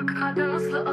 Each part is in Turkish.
bak Kalbim hızlı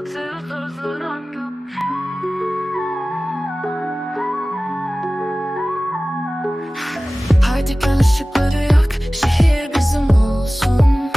Haydi gel ışıkları yak Şehir bizim olsun.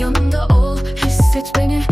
Yanımda ol hisset beni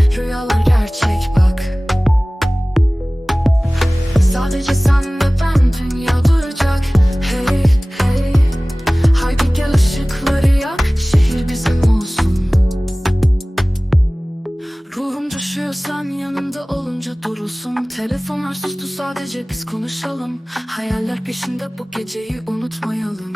Sen yanımda olunca durulsun Telefonlar sustu sadece biz konuşalım. Hayaller peşinde bu geceyi unutmayalım.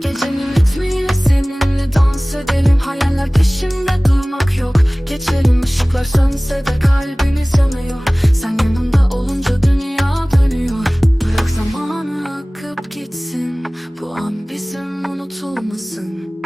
Gecenin ritmiyle seninle dans edelim. Hayaller peşinde durmak yok. Geçelim ışıklar sönse de kalbimiz yanıyor. Sen yanımda olunca dünya dönüyor. Bırak zamanı akıp gitsin. Bu an bizim unutulmasın.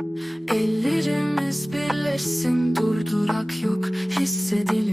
Ellerimiz birleşsin yok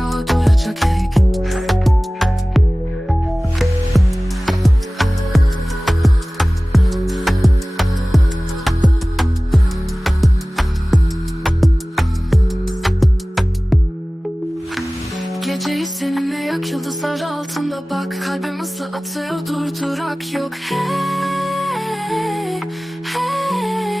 seninle yak yıldızlar altında bak. Kalbim hızlı atıyor durdurak yok. Hey, hey.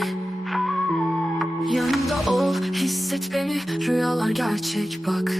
Yanımda ol hisset beni. Rüyalar gerçek bak.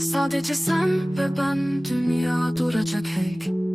Sadece sen ve ben dünya duracak hey